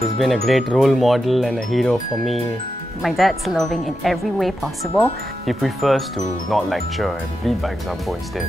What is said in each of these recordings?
He's been a great role model and a hero for me. My dad's loving in every way possible. He prefers to not lecture and lead by example instead.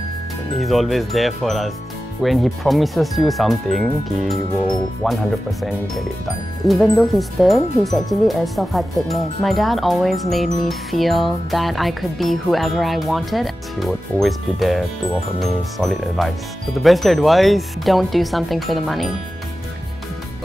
He's always there for us. When he promises you something, he will 100% get it done. Even though he's stern, he's actually a soft-hearted man. My dad always made me feel that I could be whoever I wanted. He would always be there to offer me solid advice. So the best advice Don't do something for the money.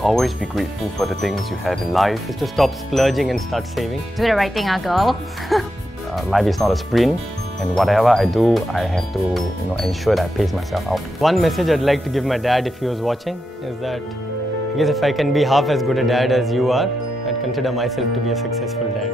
Always be grateful for the things you have in life. is to stop splurging and start saving. Do the right thing, our girl. Uh, life is not a sprint, and whatever I do, I have to you know, ensure that I pace myself out. One message I'd like to give my dad if he was watching is that I guess if I can be half as good a dad as you are, I'd consider myself to be a successful dad.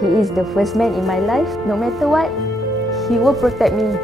He is the first man in my life. No matter what, he will protect me.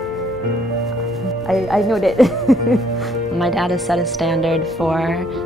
I, I know that. My dad has set a standard for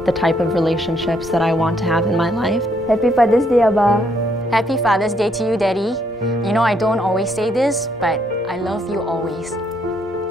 the type of relationships that I want to have in my life. Happy Father's Day, Abba. Happy Father's Day to you, Daddy. You know I don't always say this, but I love you always.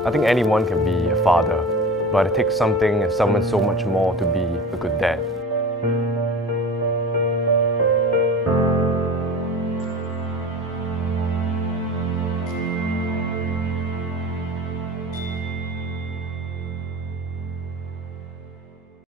I think anyone can be a father, but it takes something and someone so much more to be a good dad.